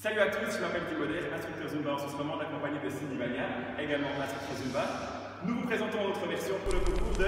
Salut à tous, je m'appelle Timoder, instructeur Zumba en ce moment accompagné de Cindy Bagnan, également instructeur Zumba. Nous vous présentons notre version pour le concours de...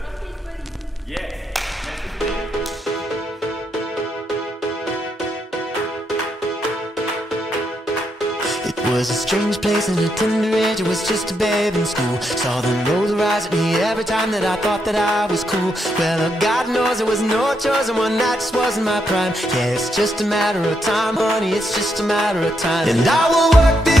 was a strange place and a tender age. I was just a babe in school. Saw them roll their eyes at me every time that I thought that I was cool. Well, God knows it was no choice, and one night just wasn't my prime. Yeah, it's just a matter of time, honey. It's just a matter of time. And I will work this.